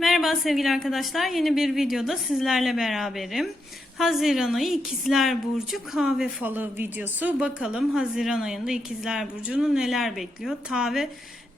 Merhaba sevgili arkadaşlar. Yeni bir videoda sizlerle beraberim. Haziran ayı İkizler Burcu kahve falı videosu. Bakalım Haziran ayında İkizler Burcu'nu neler bekliyor? Tave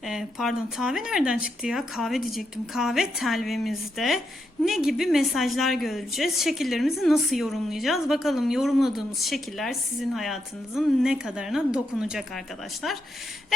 e, pardon tave nereden çıktı ya? Kahve diyecektim. Kahve telvemizde ne gibi mesajlar göreceğiz? Şekillerimizi nasıl yorumlayacağız? Bakalım yorumladığımız şekiller sizin hayatınızın ne kadarına dokunacak arkadaşlar.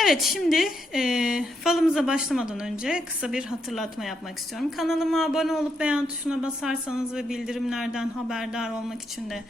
Evet şimdi e, falımıza başlamadan önce kısa bir hatırlatma yapmak istiyorum. Kanalıma abone olup beğen tuşuna basarsanız ve bildirimlerden haberdar olmak için de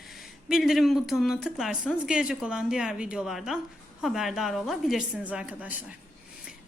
bildirim butonuna tıklarsanız gelecek olan diğer videolardan haberdar olabilirsiniz arkadaşlar.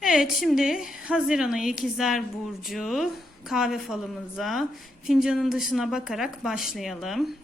Evet şimdi Haziran ayı İkizler Burcu kahve falımıza fincanın dışına bakarak başlayalım.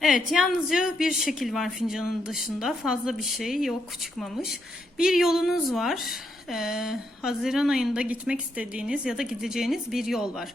Evet yalnızca bir şekil var fincanın dışında fazla bir şey yok çıkmamış. Bir yolunuz var. Ee, Haziran ayında gitmek istediğiniz ya da gideceğiniz bir yol var.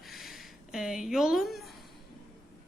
Ee, yolun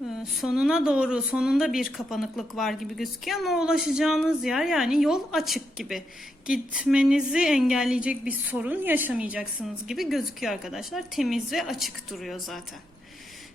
e, sonuna doğru sonunda bir kapanıklık var gibi gözüküyor ama ulaşacağınız yer yani yol açık gibi. Gitmenizi engelleyecek bir sorun yaşamayacaksınız gibi gözüküyor arkadaşlar. Temiz ve açık duruyor zaten.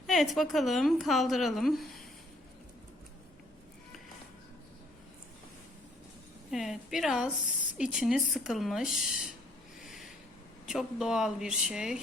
Evet bakalım kaldıralım. Evet biraz içiniz sıkılmış. Çok doğal bir şey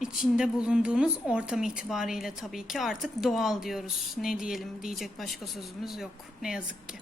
içinde bulunduğumuz ortam itibariyle tabii ki artık doğal diyoruz. Ne diyelim diyecek başka sözümüz yok. Ne yazık ki.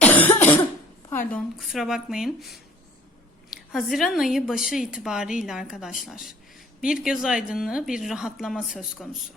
Pardon kusura bakmayın. Haziran ayı başı itibariyle arkadaşlar bir göz aydınlığı bir rahatlama söz konusu.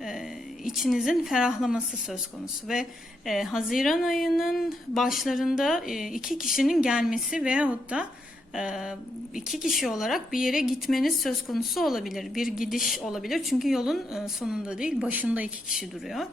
Ee, içinizin ferahlaması söz konusu ve e, Haziran ayının başlarında e, iki kişinin gelmesi veyahut da e, iki kişi olarak bir yere gitmeniz söz konusu olabilir. Bir gidiş olabilir. Çünkü yolun e, sonunda değil başında iki kişi duruyor.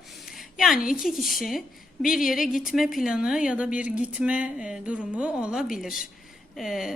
Yani iki kişi bir yere gitme planı ya da bir gitme e, durumu olabilir.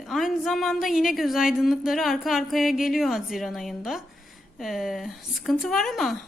Aynı zamanda yine göz aydınlıkları arka arkaya geliyor Haziran ayında. Sıkıntı var ama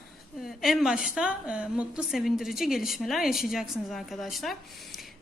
en başta mutlu sevindirici gelişmeler yaşayacaksınız arkadaşlar.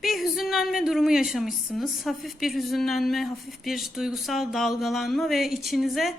Bir hüzünlenme durumu yaşamışsınız. Hafif bir hüzünlenme, hafif bir duygusal dalgalanma ve içinize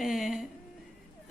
e,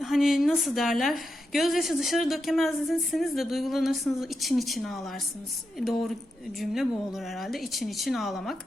hani nasıl derler gözyaşı dışarı dökemezsiniz de duygulanırsınız için için ağlarsınız. Doğru cümle bu olur herhalde. İçin için ağlamak.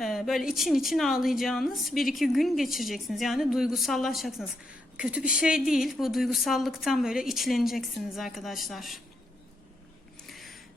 E, böyle için için ağlayacağınız bir iki gün geçireceksiniz. Yani duygusallaşacaksınız. Kötü bir şey değil. Bu duygusallıktan böyle içleneceksiniz arkadaşlar.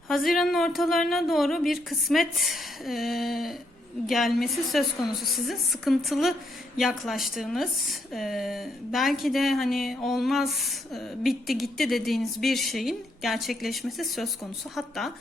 Haziran'ın ortalarına doğru bir kısmet e, gelmesi söz konusu. Sizin sıkıntılı yaklaştığınız, e, belki de hani olmaz, e, bitti gitti dediğiniz bir şeyin gerçekleşmesi söz konusu. Hatta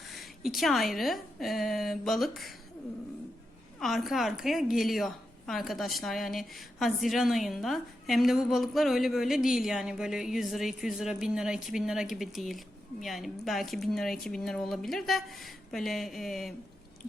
iki ayrı e, balık e, arka arkaya geliyor arkadaşlar. Yani Haziran ayında hem de bu balıklar öyle böyle değil yani böyle 100 lira, 200 lira, 1000 lira, 2000 lira gibi değil yani belki bin lira iki bin lira olabilir de böyle e,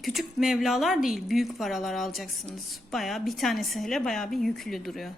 küçük mevlalar değil büyük paralar alacaksınız. Baya bir tanesi hele baya bir yüklü duruyor.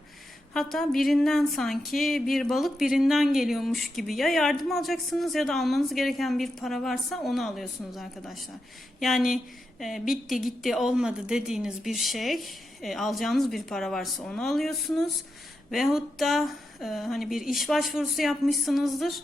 Hatta birinden sanki bir balık birinden geliyormuş gibi ya yardım alacaksınız ya da almanız gereken bir para varsa onu alıyorsunuz arkadaşlar. Yani e, bitti gitti olmadı dediğiniz bir şey e, alacağınız bir para varsa onu alıyorsunuz. Veyahut da e, hani bir iş başvurusu yapmışsınızdır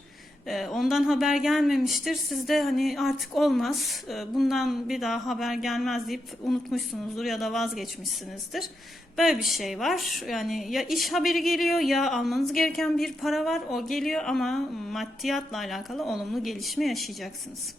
ondan haber gelmemiştir. Siz de hani artık olmaz, e, bundan bir daha haber gelmez deyip unutmuşsunuzdur ya da vazgeçmişsinizdir. Böyle bir şey var. Yani ya iş haberi geliyor ya almanız gereken bir para var o geliyor ama maddiyatla alakalı olumlu gelişme yaşayacaksınız.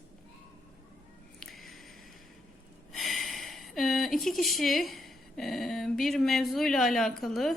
Ee, iki kişi e, bir mevzuyla alakalı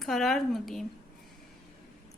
karar mı diyeyim?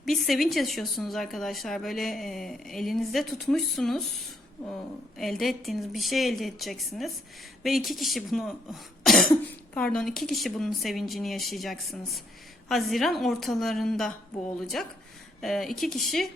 Bir sevinç yaşıyorsunuz arkadaşlar. Böyle e, elinizde tutmuşsunuz. O, elde ettiğiniz bir şey elde edeceksiniz. Ve iki kişi bunu pardon iki kişi bunun sevincini yaşayacaksınız. Haziran ortalarında bu olacak. E, iki kişi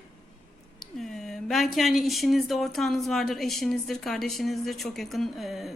e, belki yani işinizde ortağınız vardır, eşinizdir, kardeşinizdir, çok yakın e,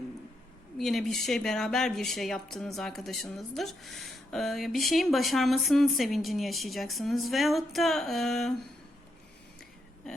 yine bir şey beraber bir şey yaptığınız arkadaşınızdır. Ee, bir şeyin başarmasının sevincini yaşayacaksınız. Veyahut da e,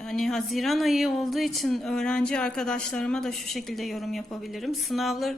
hani Haziran ayı olduğu için öğrenci arkadaşlarıma da şu şekilde yorum yapabilirim. Sınavlar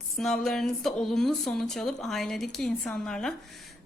sınavlarınızda olumlu sonuç alıp ailedeki insanlarla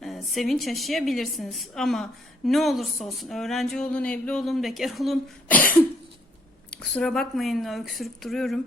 e, sevinç yaşayabilirsiniz. Ama ne olursa olsun öğrenci olun, evli olun, bekar olun kusura bakmayın öksürüp duruyorum.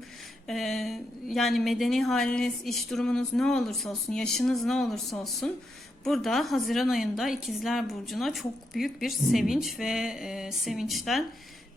Ee, yani medeni haliniz, iş durumunuz ne olursa olsun, yaşınız ne olursa olsun burada Haziran ayında İkizler Burcu'na çok büyük bir sevinç ve e, sevinçten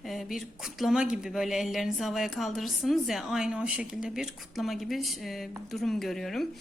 e, bir kutlama gibi böyle ellerinizi havaya kaldırırsınız ya aynı o şekilde bir kutlama gibi e, durum görüyorum.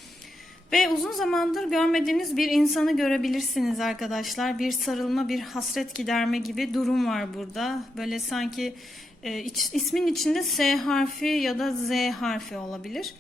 Ve uzun zamandır görmediğiniz bir insanı görebilirsiniz arkadaşlar. Bir sarılma, bir hasret giderme gibi durum var burada. Böyle sanki e, iç, ismin içinde S harfi ya da Z harfi olabilir.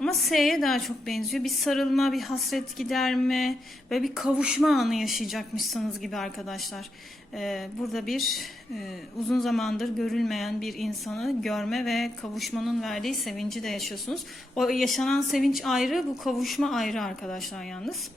Ama S'ye daha çok benziyor. Bir sarılma, bir hasret giderme ve bir kavuşma anı yaşayacakmışsınız gibi arkadaşlar. Ee, burada bir e, uzun zamandır görülmeyen bir insanı görme ve kavuşmanın verdiği sevinci de yaşıyorsunuz. O yaşanan sevinç ayrı, bu kavuşma ayrı arkadaşlar yalnız.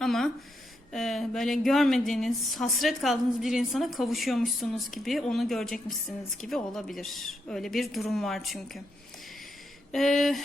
Ama e, böyle görmediğiniz, hasret kaldığınız bir insana kavuşuyormuşsunuz gibi, onu görecekmişsiniz gibi olabilir. Öyle bir durum var çünkü. Ee,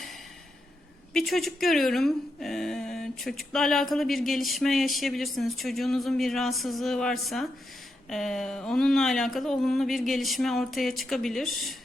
bir çocuk görüyorum. Ee, çocukla alakalı bir gelişme yaşayabilirsiniz. Çocuğunuzun bir rahatsızlığı varsa onunla alakalı olumlu bir gelişme ortaya çıkabilir.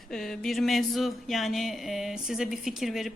Bir mevzu yani e, size bir fikir verip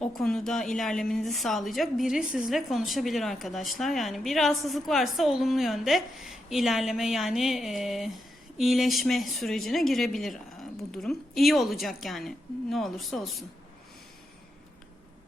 o konuda ilerlemenizi sağlayacak biri sizle konuşabilir arkadaşlar. Yani bir rahatsızlık varsa olumlu yönde ilerleme yani e, iyileşme sürecine girebilir e, bu durum. İyi olacak yani ne olursa olsun.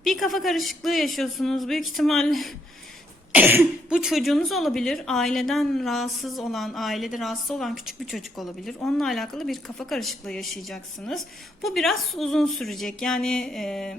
Bir kafa karışıklığı yaşıyorsunuz. Büyük ihtimal bu çocuğunuz olabilir. Aileden rahatsız olan, ailede rahatsız olan küçük bir çocuk olabilir. Onunla alakalı bir kafa karışıklığı yaşayacaksınız. Bu biraz uzun sürecek. Yani e,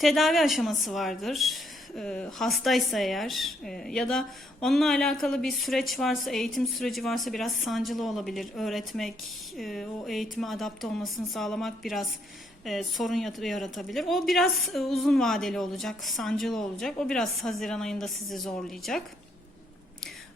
tedavi aşaması vardır. E, hastaysa eğer e, ya da onunla alakalı bir süreç varsa, eğitim süreci varsa biraz sancılı olabilir. Öğretmek, e, o eğitime adapte olmasını sağlamak biraz e, sorun yaratabilir. O biraz e, uzun vadeli olacak, sancılı olacak. O biraz Haziran ayında sizi zorlayacak.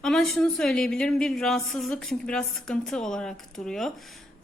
Ama şunu söyleyebilirim bir rahatsızlık çünkü biraz sıkıntı olarak duruyor.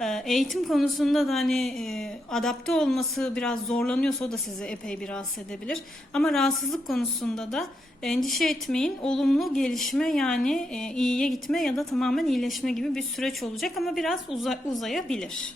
E, eğitim konusunda da hani e, adapte olması biraz zorlanıyorsa o da sizi epey bir rahatsız edebilir. Ama rahatsızlık konusunda da endişe etmeyin. Olumlu gelişme yani e, iyiye gitme ya da tamamen iyileşme gibi bir süreç olacak ama biraz uza, uzayabilir.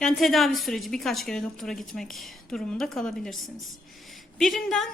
Yani tedavi süreci birkaç kere doktora gitmek durumunda kalabilirsiniz. Birinden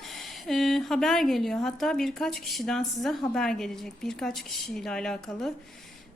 e, haber geliyor. Hatta birkaç kişiden size haber gelecek. Birkaç kişiyle alakalı.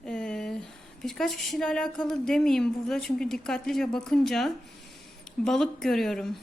E, birkaç kişiyle alakalı demeyeyim burada. Çünkü dikkatlice bakınca balık görüyorum.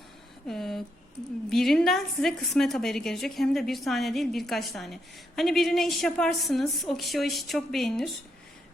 E, birinden size kısmet haberi gelecek. Hem de bir tane değil birkaç tane. Hani birine iş yaparsınız. O kişi o işi çok beğenir.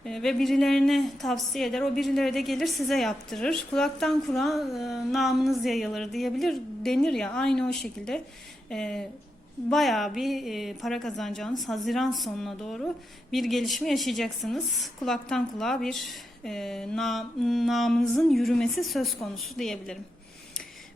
E, ve birilerine tavsiye eder. O birileri de gelir size yaptırır. Kulaktan kulağa e, namınız yayılır diyebilir denir ya aynı o şekilde e, bayağı bir e, para kazanacağınız Haziran sonuna doğru bir gelişme yaşayacaksınız. Kulaktan kulağa bir e, na, namınızın yürümesi söz konusu diyebilirim.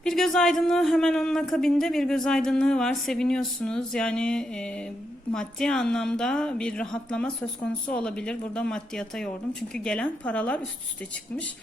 Bir göz aydınlığı hemen onun akabinde bir göz aydınlığı var. Seviniyorsunuz. Yani e, maddi anlamda bir rahatlama söz konusu olabilir. Burada maddiyata yordum. Çünkü gelen paralar üst üste çıkmış.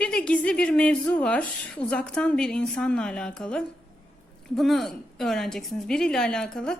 Bir de gizli bir mevzu var. Uzaktan bir insanla alakalı. Bunu öğreneceksiniz. Biriyle alakalı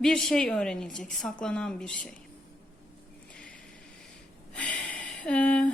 bir şey öğrenilecek. Saklanan bir şey. Eee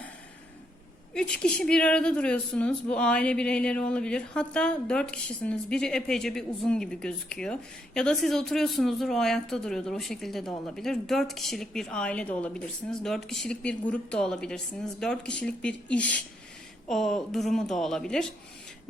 Üç kişi bir arada duruyorsunuz. Bu aile bireyleri olabilir. Hatta dört kişisiniz. Biri epeyce bir uzun gibi gözüküyor. Ya da siz oturuyorsunuzdur, o ayakta duruyordur. O şekilde de olabilir. Dört kişilik bir aile de olabilirsiniz. Dört kişilik bir grup da olabilirsiniz. Dört kişilik bir iş o durumu da olabilir.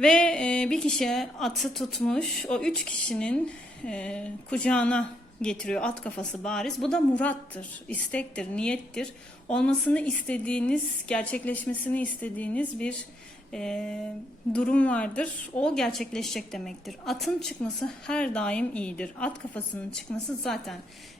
Ve e, bir kişi atı tutmuş. O üç kişinin e, kucağına getiriyor. At kafası bariz. Bu da murattır, istektir, niyettir. Olmasını istediğiniz, gerçekleşmesini istediğiniz bir e, durum vardır. O gerçekleşecek demektir. Atın çıkması her daim iyidir. At kafasının çıkması zaten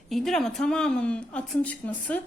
iyidir ama tamamının atın çıkması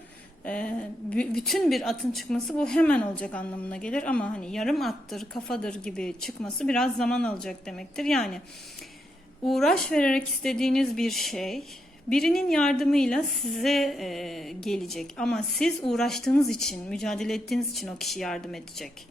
bütün bir atın çıkması bu hemen olacak anlamına gelir ama hani yarım attır, kafadır gibi çıkması biraz zaman alacak demektir. Yani uğraş vererek istediğiniz bir şey birinin yardımıyla size e, gelecek ama siz uğraştığınız için, mücadele ettiğiniz için o kişi yardım edecek.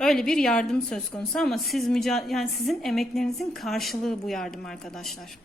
Öyle bir yardım söz konusu ama siz müca yani sizin emeklerinizin karşılığı bu yardım arkadaşlar.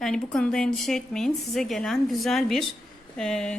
Yani bu konuda endişe etmeyin. Size gelen güzel bir e,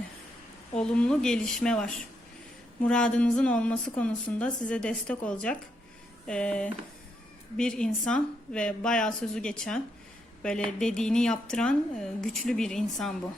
olumlu gelişme var. Muradınızın olması konusunda size destek olacak e, bir insan ve bayağı sözü geçen, böyle dediğini yaptıran e, güçlü bir insan bu.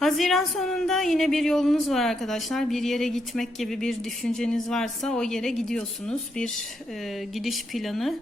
Haziran sonunda yine bir yolunuz var arkadaşlar. Bir yere gitmek gibi bir düşünceniz varsa o yere gidiyorsunuz. Bir e, gidiş planı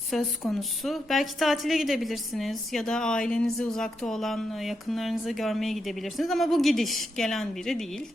söz konusu. Belki tatile gidebilirsiniz ya da ailenizi uzakta olan e, yakınlarınızı görmeye gidebilirsiniz. Ama bu gidiş gelen biri değil.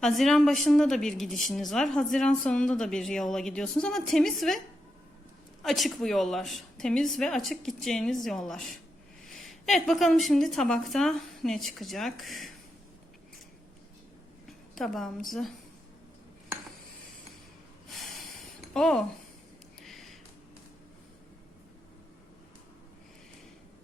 Haziran başında da bir gidişiniz var. Haziran sonunda da bir yola gidiyorsunuz ama temiz ve açık bu yollar. Temiz ve açık gideceğiniz yollar. Evet bakalım şimdi tabakta ne çıkacak. Tabağımızı. O.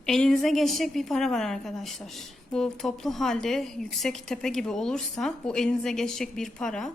Elinize geçecek bir para var arkadaşlar. Bu toplu halde yüksek tepe gibi olursa bu elinize geçecek bir para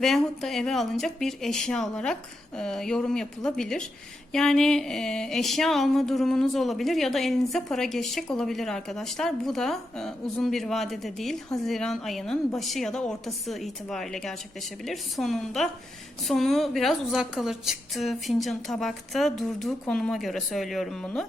veyahut da eve alınacak bir eşya olarak e, yorum yapılabilir. Yani e, eşya alma durumunuz olabilir ya da elinize para geçecek olabilir arkadaşlar. Bu da e, uzun bir vadede değil Haziran ayının başı ya da ortası itibariyle gerçekleşebilir. Sonunda sonu biraz uzak kalır çıktığı fincan tabakta durduğu konuma göre söylüyorum bunu.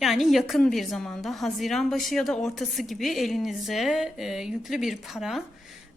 Yani yakın bir zamanda Haziran başı ya da ortası gibi elinize e, yüklü bir para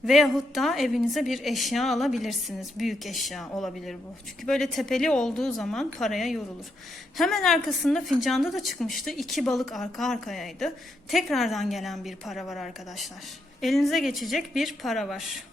veyahut da evinize bir eşya alabilirsiniz. Büyük eşya olabilir bu. Çünkü böyle tepeli olduğu zaman paraya yorulur. Hemen arkasında fincanda da çıkmıştı. İki balık arka arkayaydı. Tekrardan gelen bir para var arkadaşlar. Elinize geçecek bir para var.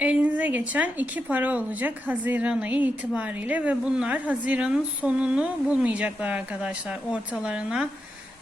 Elinize geçen iki para olacak Haziran ayı itibariyle ve bunlar Haziran'ın sonunu bulmayacaklar arkadaşlar. Ortalarına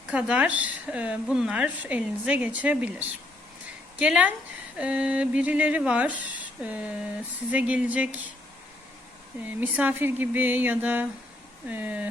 kadar e, bunlar elinize geçebilir. Gelen e, birileri var. E, size gelecek misafir gibi ya da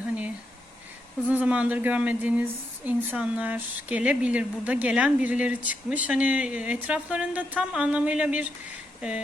hani uzun zamandır görmediğiniz insanlar gelebilir. Burada gelen birileri çıkmış. Hani etraflarında tam anlamıyla bir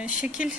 şekil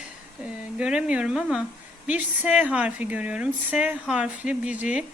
göremiyorum ama bir S harfi görüyorum. S harfli biri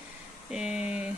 e,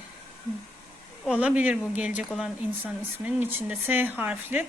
olabilir bu gelecek olan insan isminin içinde S harfli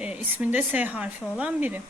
e, isminde S harfi olan biri.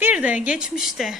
Bir de geçmişte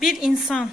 bir insan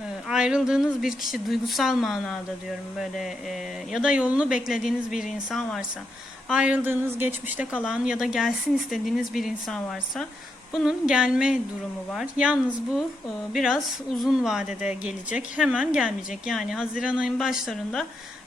e, ayrıldığınız bir kişi duygusal manada diyorum böyle e, ya da yolunu beklediğiniz bir insan varsa ayrıldığınız geçmişte kalan ya da gelsin istediğiniz bir insan varsa bunun gelme durumu var. Yalnız bu e, biraz uzun vadede gelecek. Hemen gelmeyecek. Yani Haziran ayın başlarında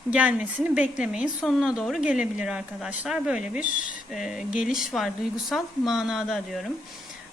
gelmesini beklemeyin. Sonuna doğru gelebilir arkadaşlar. Böyle bir e, geliş var. Duygusal manada diyorum.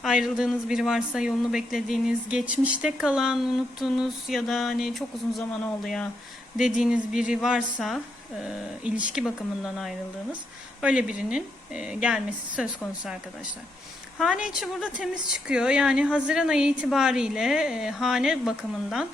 Ayrıldığınız biri varsa yolunu beklediğiniz, geçmişte kalan, unuttuğunuz ya da hani çok uzun zaman oldu ya dediğiniz biri varsa e, ilişki bakımından ayrıldığınız öyle birinin e, gelmesi söz konusu arkadaşlar. Hane içi burada temiz çıkıyor. Yani Haziran ayı itibariyle e, hane bakımından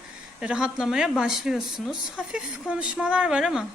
rahatlamaya başlıyorsunuz. Hafif konuşmalar var ama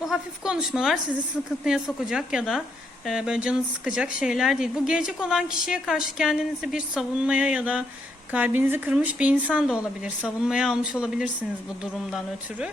bu hafif konuşmalar sizi sıkıntıya sokacak ya da e, böyle canınızı sıkacak şeyler değil. Bu gelecek olan kişiye karşı kendinizi bir savunmaya ya da kalbinizi kırmış bir insan da olabilir. Savunmaya almış olabilirsiniz bu durumdan ötürü.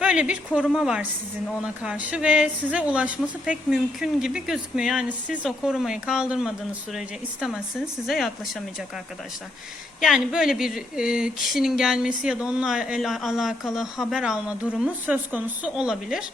Böyle bir koruma var sizin ona karşı ve size ulaşması pek mümkün gibi gözükmüyor. Yani siz o korumayı kaldırmadığınız sürece istemezsiniz size yaklaşamayacak arkadaşlar. Yani böyle bir e, kişinin gelmesi ya da onunla alakalı haber alma durumu söz konusu olabilir.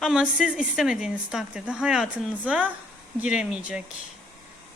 Ama siz istemediğiniz takdirde hayatınıza giremeyecek.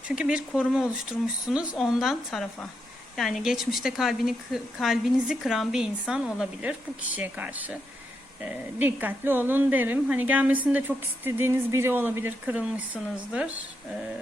Çünkü bir koruma oluşturmuşsunuz ondan tarafa. Yani geçmişte kalbini kalbinizi kıran bir insan olabilir bu kişiye karşı e, dikkatli olun derim. Hani gelmesini de çok istediğiniz biri olabilir, kırılmışsınızdır. E,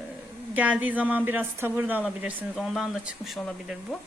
geldiği zaman biraz tavır da alabilirsiniz. Ondan da çıkmış olabilir bu.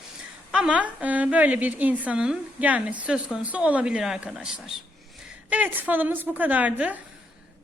Ama e, böyle bir insanın gelmesi söz konusu olabilir arkadaşlar. Evet falımız bu kadardı.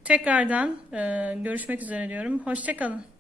Tekrardan e, görüşmek üzere diyorum. Hoşçakalın.